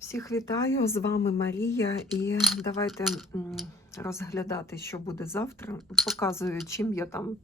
Всіх вітаю, з вами Марія, і давайте розглядати, що буде завтра. Показую, чим я там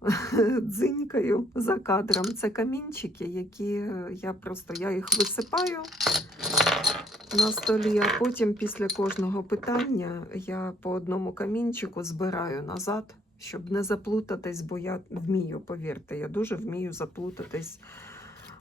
дзинькаю за кадром. Це камінчики, які е, я просто я їх висипаю на столі, а потім після кожного питання я по одному камінчику збираю назад, щоб не заплутатись, бо я вмію, повірте, я дуже вмію заплутатись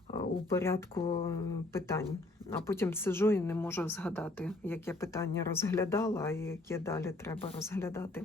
у порядку е, питань. А потім сижу і не можу згадати, яке питання розглядала і яке далі треба розглядати.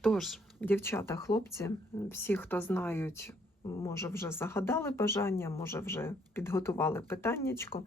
Тож, дівчата, хлопці, всі, хто знають, може вже загадали бажання, може вже підготували питаннячко.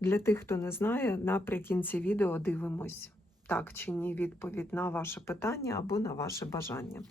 Для тих, хто не знає, наприкінці відео дивимось. Так чи ні, відповідь на ваше питання або на ваше бажання.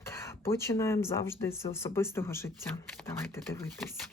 Починаємо завжди з особистого життя. Давайте дивитись,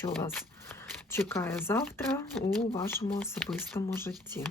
що вас чекає завтра у вашому особистому житті.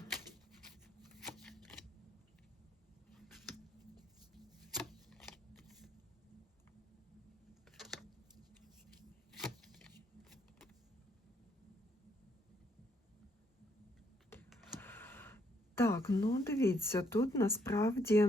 Так, ну дивіться, тут насправді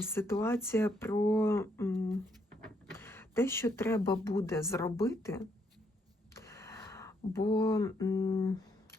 ситуація про те, що треба буде зробити, бо,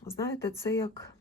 знаєте, це як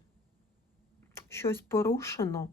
щось порушено,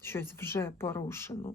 щось вже порушено.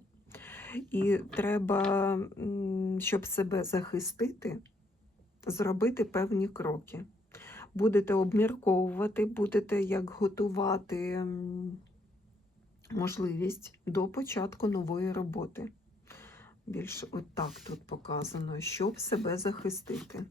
І треба, щоб себе захистити, зробити певні кроки. Будете обмірковувати, будете як готувати можливість до початку нової роботи. Більш от так тут показано, щоб себе захистити.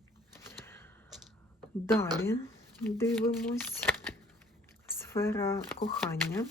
Далі дивимось сфера кохання.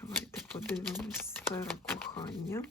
Давайте подивимось сфера кохання.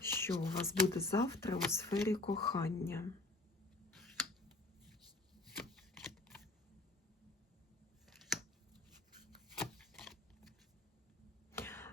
Що у вас буде завтра у сфері кохання?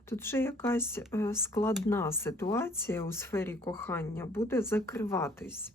Тут вже якась е, складна ситуація у сфері кохання буде закриватись.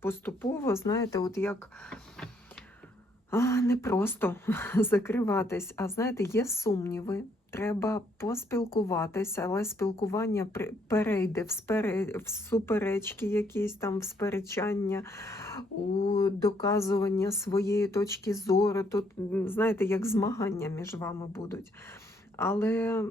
Поступово, знаєте, от як а, не просто закриватись, а знаєте, є сумніви. Треба поспілкуватися, але спілкування перейде в, спере... в суперечки, якісь там в сперечання, у доказування своєї точки зору. Тут, знаєте, як змагання між вами будуть. Але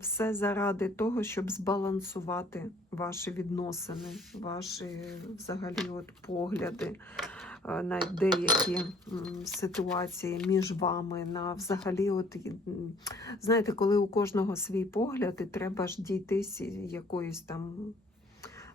все заради того, щоб збалансувати ваші відносини, ваші взагалі от погляди е, на деякі ситуації між вами, на взагалі, от, знаєте, коли у кожного свій погляд, і треба ж дійти з якоїсь там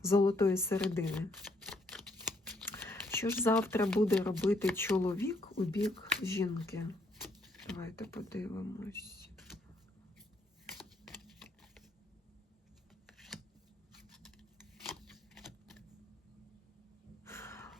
золотої середини. Що ж завтра буде робити чоловік у бік жінки? Давайте подивимось.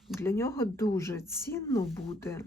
Для нього дуже цінно буде.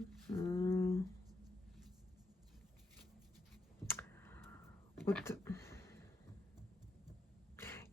От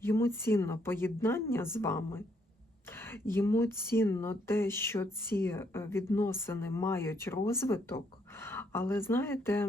йому цінно поєднання з вами, йому цінно те, що ці е, відносини мають розвиток, але знаєте,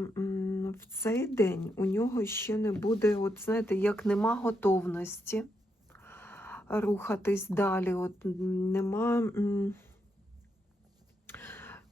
в цей день у нього ще не буде, от знаєте, як нема готовності рухатись далі, от нема.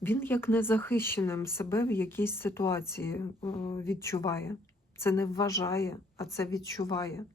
Він як незахищеним себе в якійсь ситуації е, відчуває. Це не вважає, а це відчуває.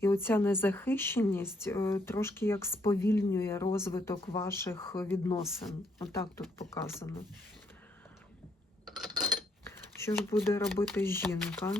І оця незахищеність е, трошки як сповільнює розвиток ваших відносин. Отак тут показано. Що ж буде робити жінка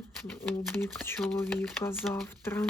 у бік чоловіка завтра?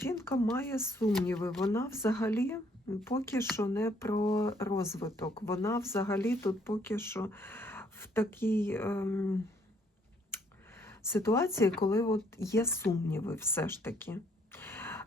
Жінка має сумніви. Вона взагалі поки що не про розвиток. Вона взагалі тут поки що в такій ем, ситуації, коли от є сумніви, все ж таки.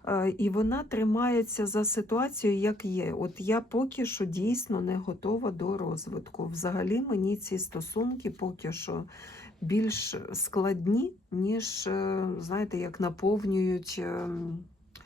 Е, І вона тримається за ситуацією, як є. От я поки що дійсно не готова до розвитку. Взагалі мені ці стосунки поки що більш складні, ніж, е, знаєте, як наповнюють е,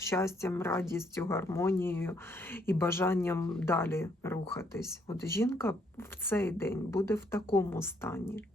щастям, радістю, гармонією і бажанням далі рухатись. От жінка в цей день буде в такому стані.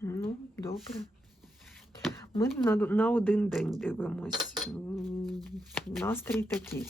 Ну, добре. Ми на, на один день дивимось. Настрій такий.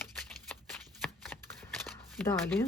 Далі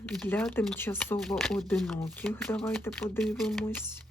для тимчасово одиноких давайте подивимось,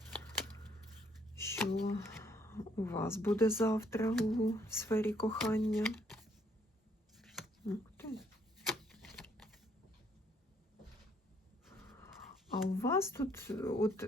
що у вас буде завтра у сфері кохання. А у вас тут, от,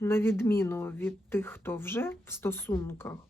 на відміну від тих, хто вже в стосунках,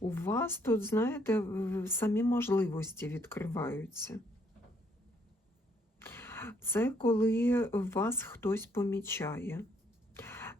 у вас тут, знаєте, самі можливості відкриваються. Це коли вас хтось помічає.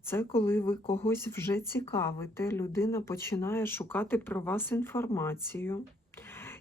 Це коли ви когось вже цікавите, людина починає шукати про вас інформацію.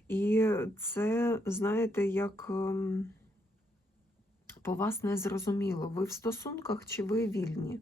І це, знаєте, як ем, по вас не зрозуміло, ви в стосунках чи ви вільні.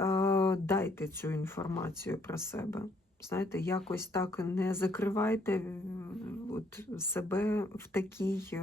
Е, Дайте цю інформацію про себе. Знаєте, якось так не закривайте е, от, себе в такій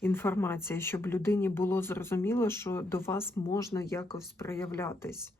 інформації, щоб людині було зрозуміло, що до вас можна якось проявлятись.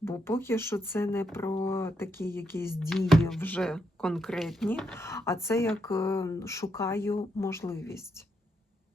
Бо поки що це не про такі якісь дії вже конкретні, а це як е, шукаю можливість.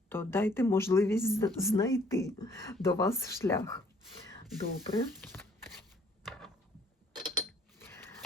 То дайте можливість знайти до вас шлях. Добре.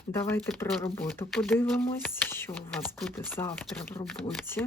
Давайте про роботу подивимось, що у вас буде завтра в роботі.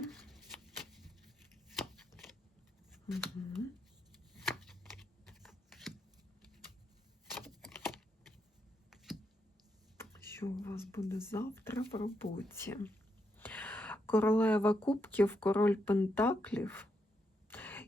Що у вас буде завтра в роботі? Королева кубків, король пентаклів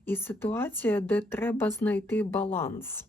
і ситуація, де треба знайти баланс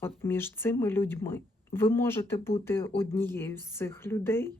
от між цими людьми. Ви можете бути однією з цих людей,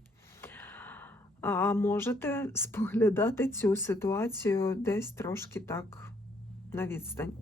а можете споглядати цю ситуацію десь трошки так на відстань.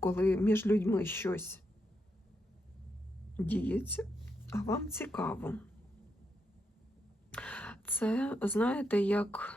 Коли між людьми щось діється, а вам цікаво. Це, знаєте, як,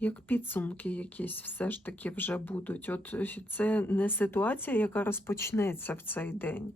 як підсумки якісь все ж таки вже будуть. От це не ситуація, яка розпочнеться в цей день,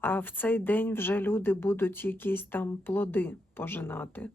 а в цей день вже люди будуть якісь там плоди пожинати.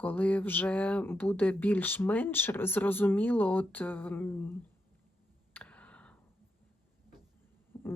Коли вже буде більш-менш зрозуміло, от, ем,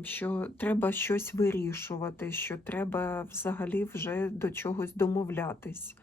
що треба щось вирішувати, що треба взагалі вже до чогось домовлятись,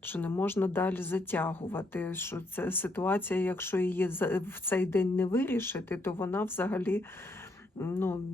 що не можна далі затягувати, що це ситуація, якщо її в цей день не вирішити, то вона взагалі, ну,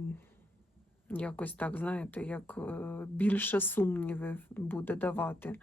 якось так, знаєте, як е, більше сумнівів буде давати.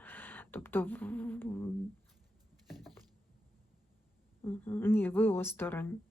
Тобто, ні, ви осторонь.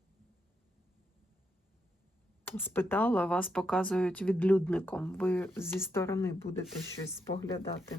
Спитала, вас показують відлюдником. Ви зі сторони будете щось споглядати.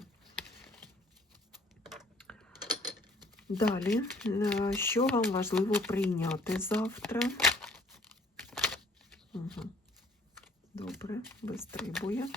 Далі, е, що вам важливо прийняти завтра? Угу. Добре, вистрибує.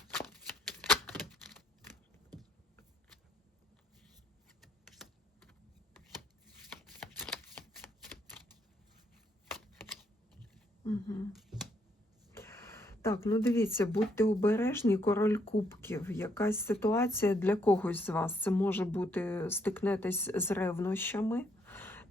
Так, ну дивіться, будьте обережні, король кубків. Якась ситуація для когось з вас. Це може бути стикнетесь з ревнощами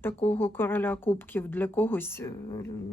такого короля кубків, для когось е,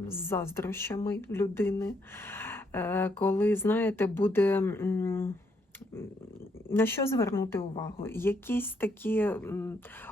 з заздрощами людини. Е, Коли, знаєте, буде на що звернути увагу? Якісь такі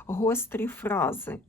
гострі фрази.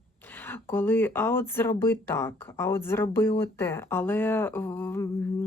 Коли а от зроби так, а от зроби оте. Але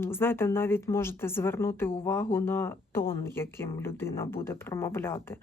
знаєте, навіть можете звернути увагу на тон, яким людина буде промовляти.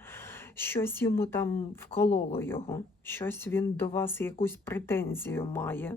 Щось йому там вкололо його, щось він до вас якусь претензію має.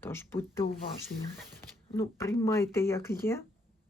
Тож будьте уважні. Ну, приймайте, як є,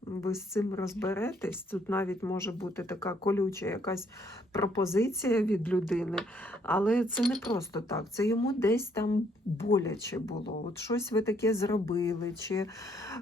ви з цим розберетесь. Тут навіть може бути така колюча якась пропозиція від людини, але це не просто так. Це йому десь там боляче було. От щось ви таке зробили, чи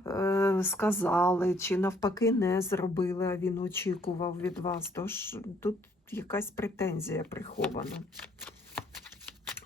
е, сказали, чи навпаки не зробили, а він очікував від вас. Тож тут якась претензія прихована.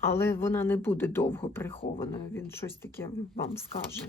Але вона не буде довго прихованою, він щось таке вам скаже.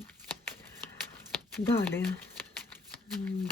Далі.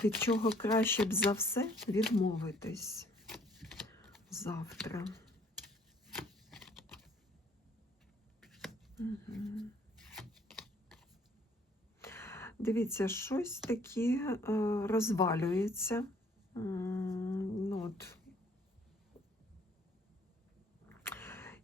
Від чого краще б за все відмовитись завтра. Мгм. Дивіться, щось таке розвалюється. Ну, от.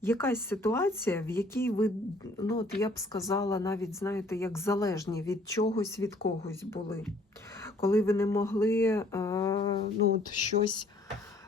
Якась ситуація, в якій ви, ну от я б сказала, навіть знаєте, як залежні від чогось, від когось були. Коли ви не могли е, ну, от щось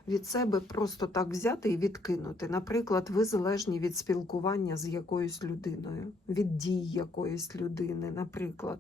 від себе просто так взяти і відкинути. Наприклад, ви залежні від спілкування з якоюсь людиною, від дій якоїсь людини, наприклад.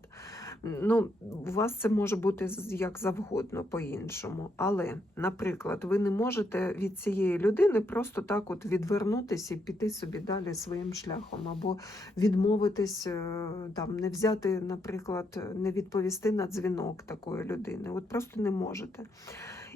Ну, у вас це може бути як завгодно по-іншому. Але, наприклад, ви не можете від цієї людини просто так от відвернутися і піти собі далі своїм шляхом, або відмовитись, е, там, не взяти, наприклад, не відповісти на дзвінок такої людини. От просто не можете.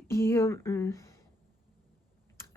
І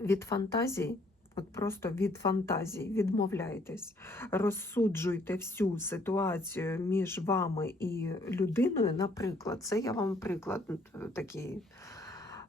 від фантазій, от просто від фантазій відмовляйтесь, розсуджуйте всю ситуацію між вами і людиною. Наприклад, це я вам приклад е, такий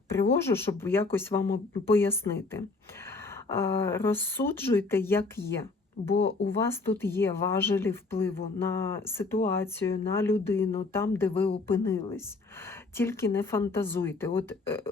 привожу, щоб якось вам пояснити. Е, Розсуджуйте, як є. Бо у вас тут є важелі впливу на ситуацію, на людину, там, де ви опинились. Тільки не фантазуйте. От е,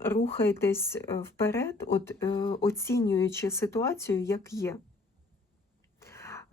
рухайтесь е, вперед, от, е, оцінюючи ситуацію, як є.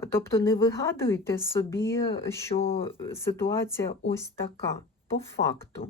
Тобто не вигадуйте собі, що ситуація ось така, по факту.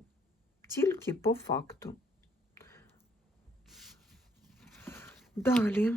Тільки по факту. Далі.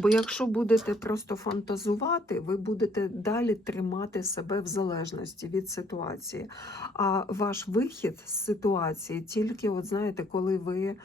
Бо якщо будете просто фантазувати, ви будете далі тримати себе в залежності від ситуації. А ваш вихід з ситуації тільки, от знаєте, коли ви е,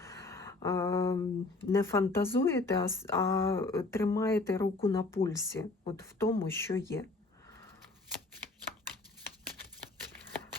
не фантазуєте, а, а тримаєте руку на пульсі, от в тому, що є.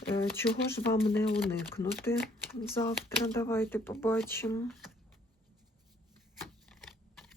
Е, Чого ж вам не уникнути завтра? Давайте побачимо.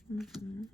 Мгм.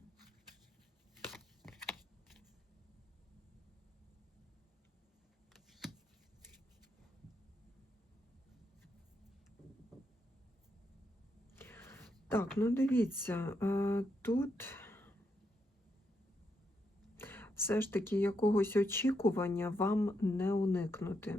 Так, ну дивіться, е, тут все ж таки якогось очікування вам не уникнути.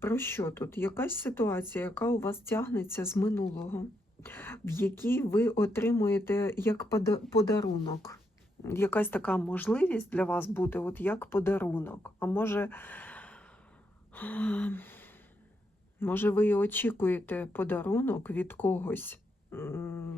Про що тут? Якась ситуація, яка у вас тягнеться з минулого, в якій ви отримуєте як подарунок. Якась така можливість для вас буде, от як подарунок. А може, може, ви і очікуєте подарунок від когось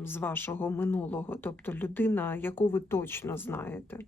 з вашого минулого, тобто людина, яку ви точно знаєте.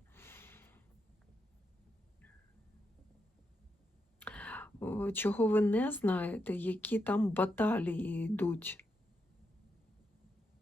Чого ви не знаєте, які там баталії йдуть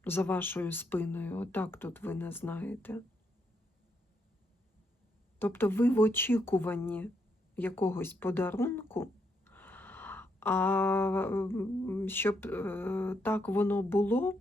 за вашою спиною. Отак тут ви не знаєте. Тобто ви в очікуванні якогось подарунку, а щоб е, так воно було,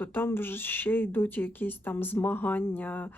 то там вже ще йдуть якісь там змагання,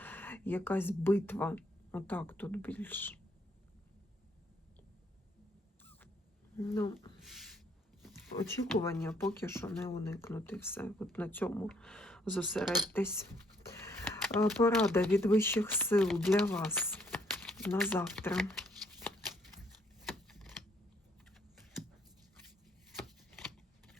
якась битва. Отак тут більш. Ну, очікування поки що не уникнути все. От на цьому зосередьтесь. Е, Порада від вищих сил для вас на завтра.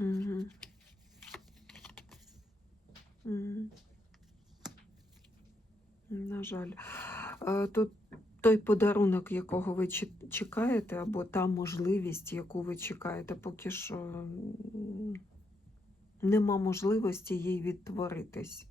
Мгм. На жаль. Е, Тут той подарунок, якого ви чекаєте, або та можливість, яку ви чекаєте, поки що нема можливості їй відтворитись.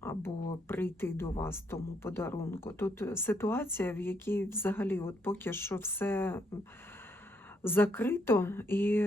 або прийти до вас тому подарунку. Тут ситуація, в якій взагалі от поки що все закрито і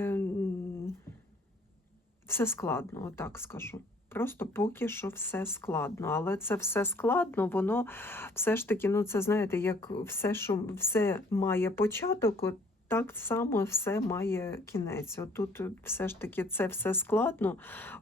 все складно, отак скажу. Просто поки що все складно. Але це все складно, воно все ж таки, ну це знаєте, як все, що все має початок, от так само все має кінець. От тут все ж таки це все складно,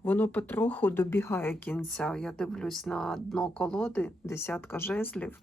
воно потроху добігає кінця. Я дивлюсь на дно колоди, десятка жезлів.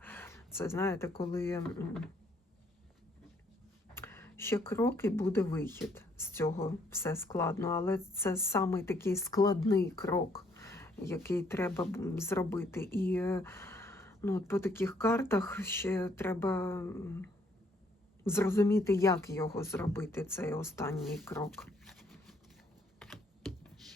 Це знаєте, коли ще крок і буде вихід з цього все складно, але це самий такий складний крок, який треба зробити. І е, ну, по таких картах ще треба зрозуміти, як його зробити, цей останній крок.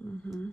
Угу.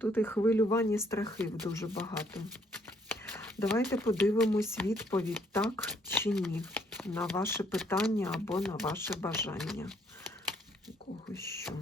Тут і хвилювань, і страхів дуже багато. Давайте подивимось відповідь так чи ні на ваше питання або на ваше бажання. У кого що?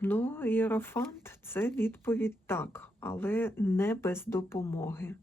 Ну, іерофант це відповідь так, але не без допомоги.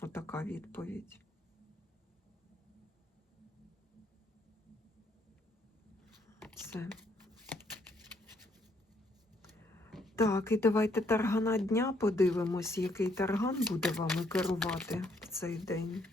Отака відповідь. Все. Так, і давайте таргана дня подивимось, який тарган буде вами керувати в цей день.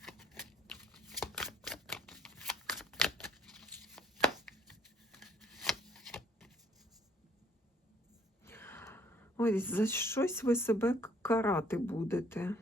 Ой, за щось ви себе карати будете.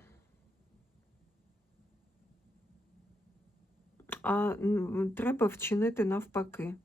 А треба вчинити навпаки.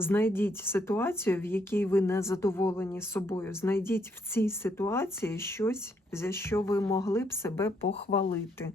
Знайдіть ситуацію, в якій ви не задоволені собою. Знайдіть в цій ситуації щось, за що ви могли б себе похвалити.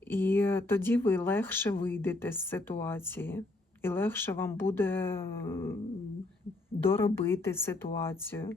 І тоді ви легше вийдете з ситуації, і легше вам буде доробити ситуацію.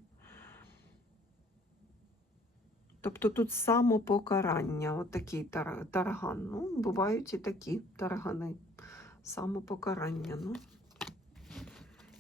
Тобто тут самопокарання, отакий тар- тарган. Ну, бувають і такі таргани. Самопокарання. Ну.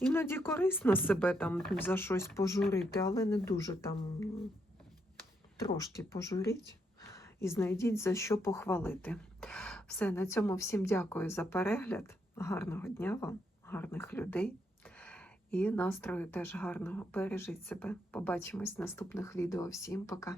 Іноді корисно себе там за щось пожурити, але не дуже там трошки пожуріть і знайдіть за що похвалити. Все, на цьому всім дякую за перегляд. Гарного дня вам, гарних людей і настрою теж гарного. Бережіть себе. Побачимось в наступних відео. Всім пока.